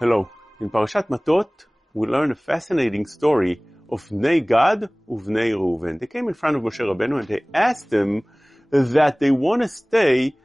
Hello. In Parashat Matot, we learn a fascinating story of Bnei Gad uvnei Reuven. They came in front of Moshe Rabbeinu and they asked him that they want to stay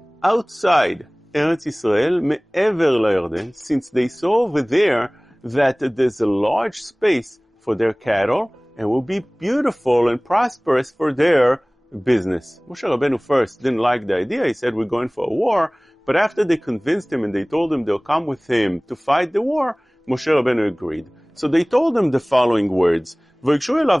outside Eretz Israel, me'ever LaYarden, since they saw over there that there's a large space for their cattle and will be beautiful and prosperous for their business. Moshe Rabbeinu first didn't like the idea. He said, we're going for a war. But after they convinced him and they told him they'll come with him to fight the war, Moshe Rabbeinu agreed. So they told him the following words, ויגשו אליו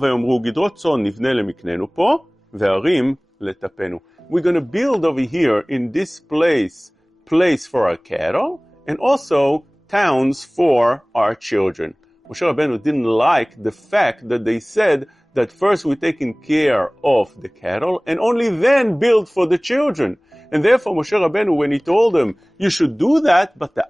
ויאמרו גדרות צאן נבנה למקננו פה, וערים לטפנו. We're going to build over here in this place, place for our cattle, and also towns for our children. Moshe Rabbeinu didn't like the fact that they said that first we're taking care of the cattle and only then build for the children. And therefore Moshe Rabbeinu, when he told them, you should do that, but the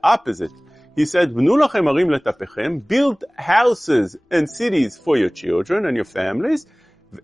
opposite. He said, build houses and cities for your children and your families,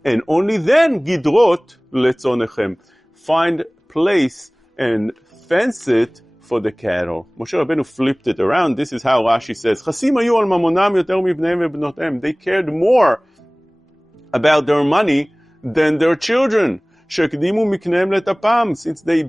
and only then gidrot letzonechem. Find place and fence it for the cattle. Moshe Rabbeinu flipped it around. This is how Rashi says, They cared more about their money than their children. Since they,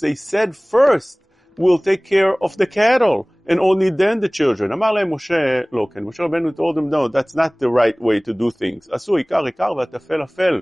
they said first, we'll take care of the cattle, and only then the children. אמר להם משה, לא כן. משה רבנו told them, no, that's not the right way to do things. עשו עיקר עיקר והטפל אפל.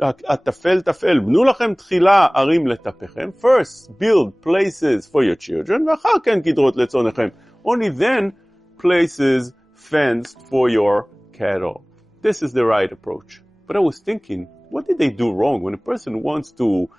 הטפל טפל. בנו לכם תחילה ערים לטפכם. First, build places for your children, ואחר כן גדרות לצונכם. Only then, places fenced for your cattle. This is the right approach. But I was thinking, what did they do wrong? When a person wants to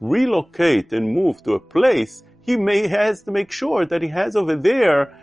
relocate and move to a place, he may has to make sure that he has over there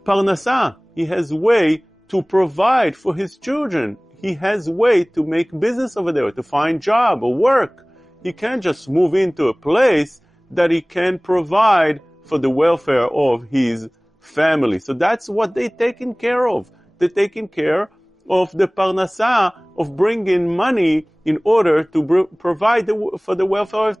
parnasa. He has way to provide for his children. He has way to make business over there, to find job or work. He can't just move into a place that he can provide for the welfare of his family. So that's what they're taking care of. They're taking care of the parnasa of bringing money in order to br- provide the, for the welfare of,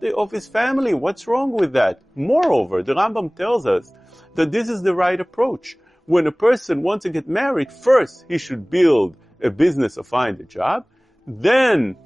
the, of his family. What's wrong with that? Moreover, the Rambam tells us that this is the right approach. When a person wants to get married, first he should build a business or find a job, then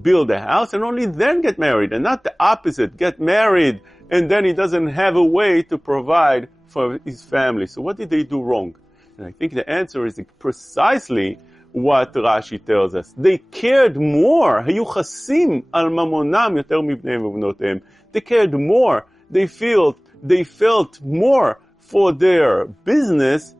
build a house, and only then get married, and not the opposite, get married, and then he doesn't have a way to provide for his family. So what did they do wrong? And I think the answer is precisely what Rashi tells us. They cared more. היו חסים על ממונם יותר מבניהם ובנותיהם. They cared more. They felt, they felt more for their business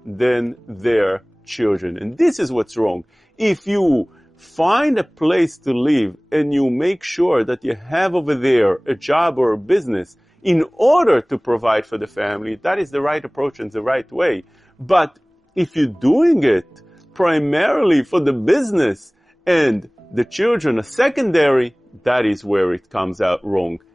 than their children. And this is what's wrong. If you find a place to live and you make sure that you have over there a job or a business in order to provide for the family, that is the right approach and the right way. But if you're doing it primarily for the business and the children are secondary, that is where it comes out wrong.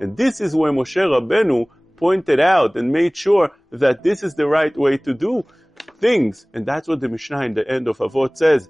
And this is where Moshe Rabbeinu pointed out and made sure that this is the right way to do things. And that's what the Mishnah in the end of Avot says.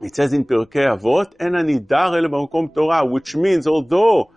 It says in Pirkei Avot, Torah, which means although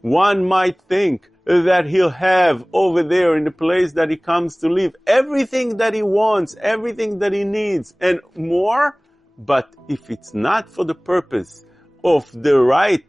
one might think that he'll have over there in the place that he comes to live. Everything that he wants, everything that he needs, and more. But if it's not for the purpose of the right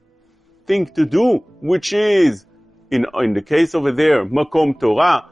thing to do, which is, in, in the case over there, Makom Torah,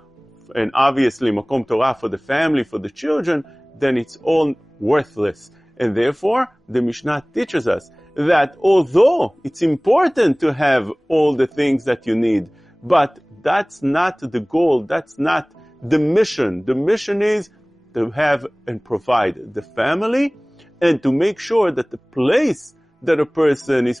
and obviously Makom Torah for the family, for the children, then it's all worthless. And therefore, the Mishnah teaches us that although it's important to have all the things that you need, but that's not the goal. That's not the mission. The mission is to have and provide the family and to make sure that the place that a person is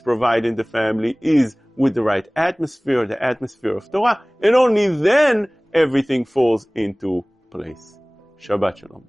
providing the family is with the right atmosphere, the atmosphere of Torah, and only then everything falls into place. Shabbat Shalom.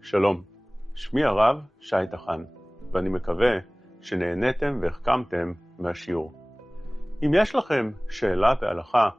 Shalom. שמי הרב שי טחן, ואני מקווה שנהניתם והחכמתם מהשיעור. אם יש לכם שאלה בהלכה,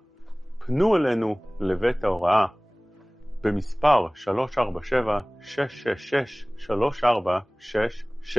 פנו אלינו לבית ההוראה במספר 347-666-3467.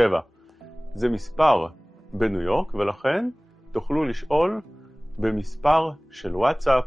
זה מספר בניו יורק, ולכן תוכלו לשאול במספר של וואטסאפ,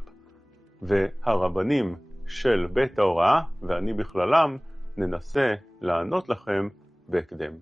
והרבנים של בית ההוראה, ואני בכללם, ננסה לענות לכם בהקדם.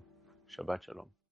שבת שלום.